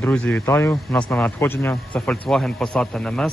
Друзі, вітаю! У нас на надходження. Це Volkswagen Passat NMS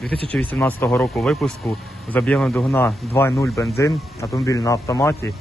2018 року випуску з об'ємом двигуна 2.0 бензин, автомобіль на автоматі,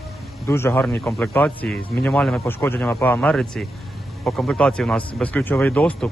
дуже гарній комплектації з мінімальними пошкодженнями по Америці. По комплектації у нас безключовий доступ,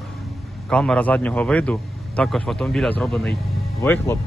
камера заднього виду, також в автомобіля зроблений вихлоп.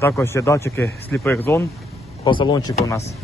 Також є датчики сліпих зон. По салончику у нас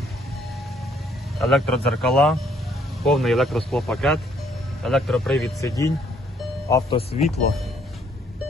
електродзеркала, повний електросклопакет, електропривід сидінь, автосвітло,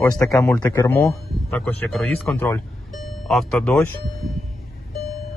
ось таке мультикермо, також є круїз контроль, автодощ,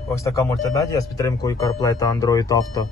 ось така мультимедіа з підтримкою CarPlay та Android Auto.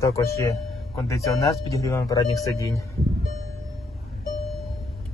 Також є кондиціонер з підігрівами передніх сидінь.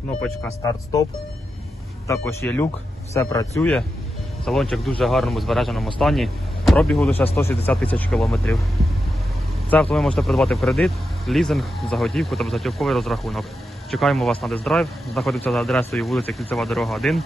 Кнопочка старт-стоп. Також є люк, все працює. Салончик в дуже гарному збереженому стані. Пробігу лише 160 тисяч кілометрів. Це авто ви можете придбати в кредит, лізинг, заготівку та безготівковий розрахунок. Чекаємо вас на тест-драйв. Знаходиться за адресою вулиця Кільцева дорога 1,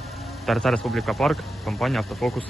ТРЦ Республіка Парк, компанія Автофокус.